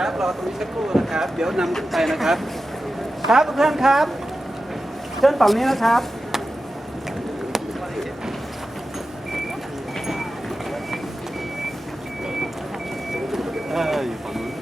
ครับ รอตรงนี้สักครู่นะครับ เดี๋ยวนำขึ้นไปนะครับ ครับเพื่อนครับเพื่อนฝั่งนี้นะครับ เอออยู่ฝั่งนู้น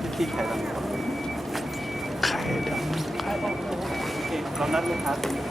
ที่ที่ไข่ดำอยู่ฝั่งนู้นไข่ดโอเคเรานัดลูกค้าตรงนี้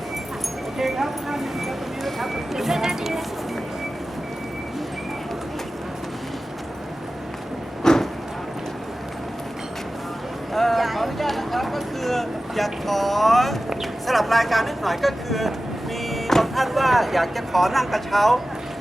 โอเคครับนั่งอยู่ตรงนี้นะครับเดี๋ยวเพื่อนน่าจะอยู่ในสุด เอ่อขออนุญาตนะครับก็คืออยากขอสลับรายการนิดหน่อยก็คือ มีบางท่านว่าอยากจะขอนั่งกระเช้า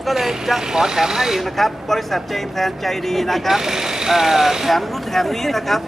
ก็เลยจะขอแถมให้เองนะครับ บริษัทเจมแพลนใจดีนะครับเอ่อแถมรุ่นแถมนี้นะครับ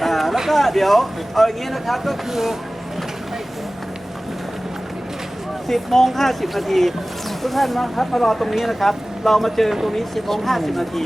เอ่อแล้วก็เดี๋ยวเอาอย่างนี้นะครับก็คือ 10โมง50 นาทีทุกท่านนะครับมารอตรงนี้นะครับ เรามาเจอตรงนี้ 10โมง50 นาที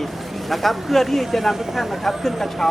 นะครับ เพื่อที่จะนำทุกท่านนะครับขึ้นกระเช้า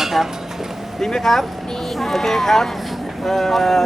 นะครับ ดีไหมครับ ดีค่ะโอเคครับเอ่อ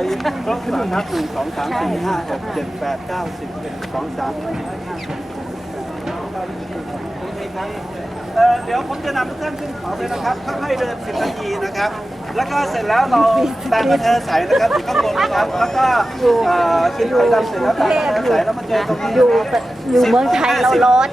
ครบสิบครับหนึ่งสองสามสี่ห้าหกเจ็ดแปดเก้าสิบเอ็ดสองสามสี่ห้าหกเจ็ดแปดเก้าสิบโอเคครับเอ่อเดี๋ยวผมจะนำทุกท่านขึ้นเขาเลยนะครับค่อยๆเดินสิบนาทีนะครับ แล้วก็เสร็จแล้วเราแต่งกระเทอใสนะครับอยู่ข้างบนนะครับ แล้วก็เอ่อกินไข่ดำเสร็จแล้วแต่งกระเทอใสแล้วมาเจอตรงนี้อยู่แต่อยู่เมืองไทยเราร้อน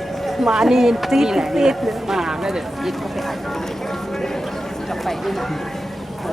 มานี่ติดติดเลยมาได้เดี๋ยวยิดเข้าไปอ่านจะไปด้วยนะเนาะ ค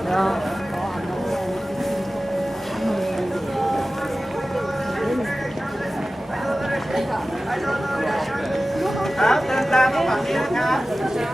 รับเดินตามฝั่งนี้นะครับ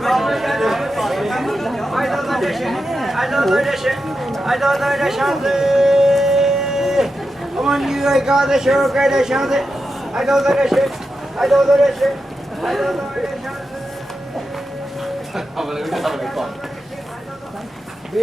เราไม่ได้เดินก่อนนะครับเดี๋ยวไอ้เราเลยเชไอ้เราเลยเชไอ้เราเลยเชเลย Come on you I got the show okay the show I know the sh I know the sh I know the sh ำทำอะไรไม่ได้ทำอะไรก่อน อย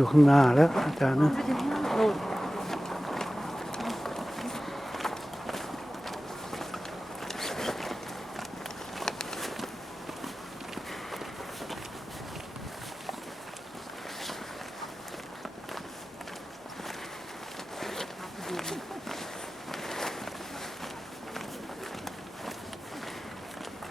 ู่ข้างหน้าแล้วอาจารย์นะ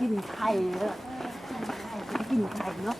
กินไข่เลยกินไข่เนาะ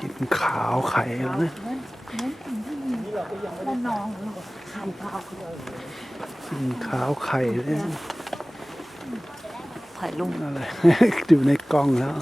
กินขาวไข่แล้วนะแล้วน้องไข่ข้าวกินขาวไข่เลยไข่ลุงอะไรอยู่ในกล้องแล้ว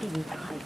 กินไข่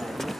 มั